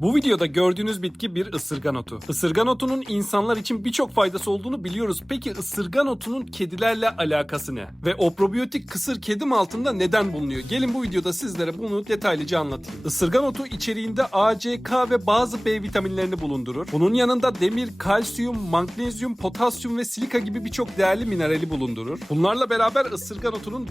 Bu videoda gördüğünüz bitki bir ısırgan otu. Isırgan otunun insanlar için birçok faydası olduğunu biliyoruz. Peki ısırgan otunun kedilerle alakası ne? Ve o probiyotik kısır kedim altında neden bulunuyor? Gelin bu videoda sizlere bunu detaylıca anlatayım. Isırgan otu içeriğinde A, C, K ve bazı B vitaminlerini bulundurur. Bunun yanında demir, kalsiyum, magnezyum, potasyum ve silika gibi birçok değerli minerali bulundurur. Bunlarla beraber ısırgan otunun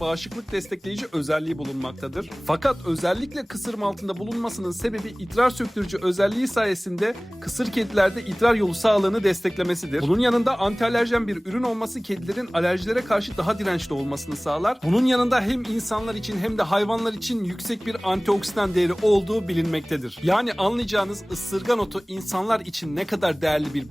bağışıklık destekleyici özelliği bulunmaktadır. Fakat özellikle kısır maltında bulunmasının sebebi idrar söktürücü özelliği sayesinde kısır kedilerde idrar yolu sağlığını desteklemesidir. Bunun yanında antialerjen bir ürün olması kedilerin alerjilere karşı daha dirençli olmasını sağlar. Bunun yanında hem insanlar için hem de hayvanlar için yüksek bir antioksidan değeri olduğu bilinmektedir. Yani anlayacağınız ısırgan otu insanlar için ne kadar değerli bir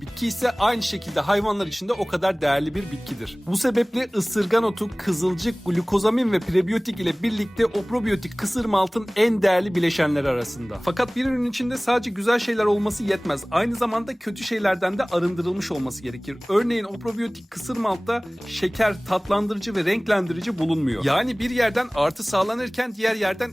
bitki ise aynı şekilde hayvanlar için de o kadar değerli bir bitkidir. Bu sebeple ısırgan otu kızılcık, glukozamin ve prebiyotik ile birlikte o probiyotik kısır maltın en değerli bileşenleri arasında. Fakat bir ürün içinde sadece güzel şeyler olması yetmez. Aynı zamanda kötü şeylerden de arındırılmış olması gerekir. Örneğin o probiyotik kısır maltta şeker, tatlandırıcı ve renklendirici bulunmuyor. Yani bir yerden artı sağlanırken diğer yerden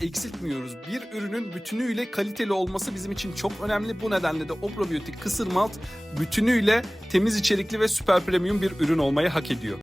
eksiltmiyoruz. Bir ürünün bütünüyle kaliteli olması bizim için çok önemli. Bu nedenle de o probiyotik kısır malt bütünüyle temiz içerikli ve süper premium bir ürün olmayı hak ediyor.